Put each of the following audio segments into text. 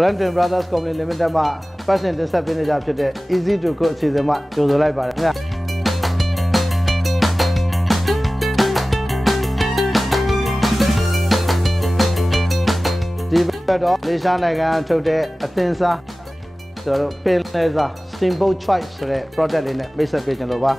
Grand Twin Brothers Company Limited မှာ person တင်ဆက်ပေးနေကြဖြစ်တဲ့ Easy to Cook အစီအစဉ်မှာကြိုဆိုလိုက်ပါတယ်ခင်ဗျာဒီဘက်တော့လေရှားနိုင်ငံထုတ်တဲ့အသင်းစားကျွန်တော်တို့ပင်လဲစား Steamboat Choice ဆိုတဲ့ product လေးနဲ့မိတ်ဆက်ပေးကြလို့ပါ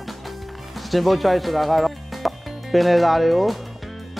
Steamboat Choice ဆိုတာကတော့ပင်လဲစားတွေကို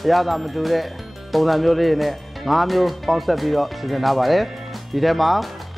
အရသာမတူတဲ့ပုံစံမျိုးလေးတွေနဲ့၅မျိုးပေါင်းဆက်ပြီးတော့စီစဉ်ထားပါတယ် ဒီထဲမှာ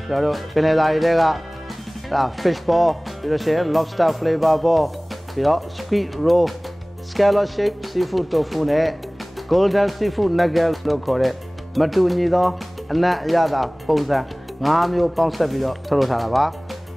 ကျွန်တော်တို့ပင်လယ်သားတွေထဲကဒါ fish ball ပြီးတော့ရှင် lobster flavor ball ပြီးတော့ squid roll scallop shape seafood tofu နဲ့ golden seafood nugget လို့ခေါ်တဲ့မတူညီသောအနက်အရသာပုံစံ၅မျိုးပေါင်းဆက်ပြီးတော့ထုတ်လုပ်ထားတာပါ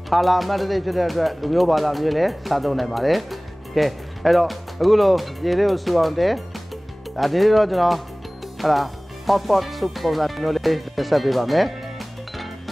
ဟာလာမတ်တိတ်ဖြစ်တဲ့အတွက်လူမျိုးဘာသာမျိုးလည်းစားသုံးနိုင်ပါတယ်ကဲအဲ့တော့အခုလိုရေလေးကိုစူအောင်တဲဒါဒီနေ့တော့ကျွန်တော်ဟာလာ hot pot soup ပုံစံမျိုးလေးဆက်ပေးပါမယ်။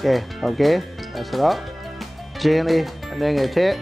ကဲ okay အဲဆိုတော့ဂျင်းလေးအနေငယ်ထည့်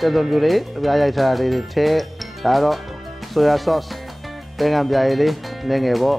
တက်သွန်ပြူလေးအပြားရိုက်ထားတာလေးတွေထည့်ဒါတော့ soya sauce ပင်ကံပြားရည်လေးအနေငယ်ပေါ့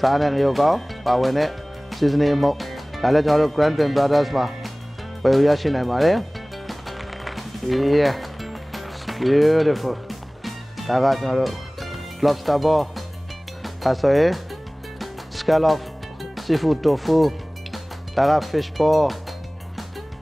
စားနဲ့ငရုတ်ကောင်းပါဝင်တဲ့ seasoning အမုတ်ဒါလည်းကျွန်တော်တို့ Grand Twin Brothers မှာဝယ်ရရှိနိုင်ပါတယ်။ yeah beautiful ဒါကကျွန်တော်တို့ lobster ball ဒါဆိုရင် scallop seafood tofu ဒါက fish ball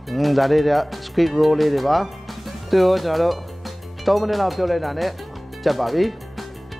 อืมဒါလေးက squid roll လေးတွေပါသူတို့ကျွန်တော်တို့3မိနစ်လောက်ပြုတ်လိုက်တာနဲ့ကြက်ပါပြီ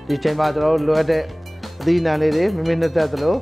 ဒီချိန်မှာကျွန်တော်တို့လိုအပ်တဲ့အသီးနှံလေးတွေမိမိနဲ့တက်သလို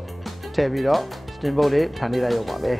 ထည့်ပြီးတော့ steam boat လေးဖန်နေလိုက်ရုံပါပဲ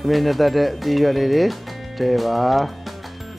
မိမိနဲ့တက်တဲ့အသီးရွက်လေးတွေထည့်ပါ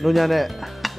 လူညာနဲ့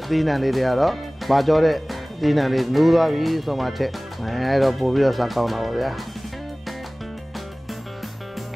အသီးနှံလေးတွေကတော့မာကြောတဲ့အသီးနှံလေးနူးသွားပြီဆိုမှထည့်အဲတော့ပို့ပြီးတော့စားကောင်းတာပါဗျာ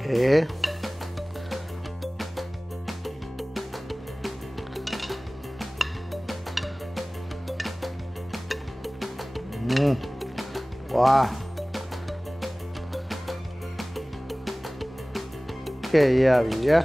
Okay. Mm. Wow. Okay, yeah, yeah.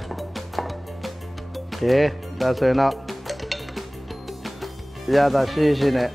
Okay, that's enough. ရတာရှိရှိနဲ့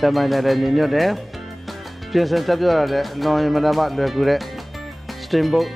တမိုင်းနဲ့လည်းညီညွတ်တယ်ပြင်ဆင်တက်ပြရတဲ့အလွန်ရမနာမလွယ်ကူတဲ့ steamboat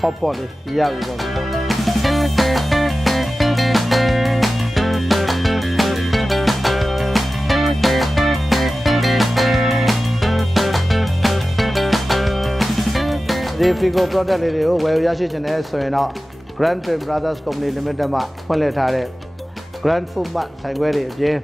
hot pot လေးရပြီပေါ့ ဒီ Figo product လေးတွေကိုဝယ်ရရှိခြင်းနဲ့ဆိုရင်တော့ Grand Twin Brothers Company Limited မှဖွင့်လှစ်ထားတဲ့ Grand Food Mart ဆိုင်ခွဲတွေအပြင်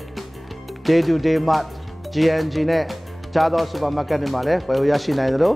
Day to Day Mart GNG နဲ့ခြားသော supermarket တွေမှာလည်းဝယ်ရရှိနိုင်သလို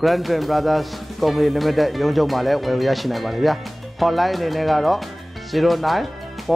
Grand Twin Brothers Company Limited ရုံးချုပ်မှာလည်းဝယ်ရရှိနိုင်ပါတယ်ဗျာ hotline အနေနဲ့ကတော့0943103561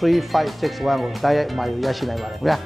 ကိုတိုက်ရိုက်မှာယူရရှိနိုင်ပါတယ်ဗျာ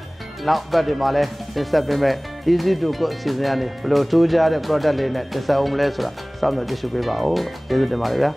နောက်ဘက်ဒီမှာလည်းတင်ဆက်ပေးမဲ့ easy to cook အစီအစဉ်ကနေဘယ်လိုထူးခြားတဲ့ product လေးနဲ့တင်ဆက်အောင်မလဲဆိုတာစောင့်မျှော်ကြည့်ရှုပေးပါဦးကျေးဇူးတင်ပါတယ်ဗျာ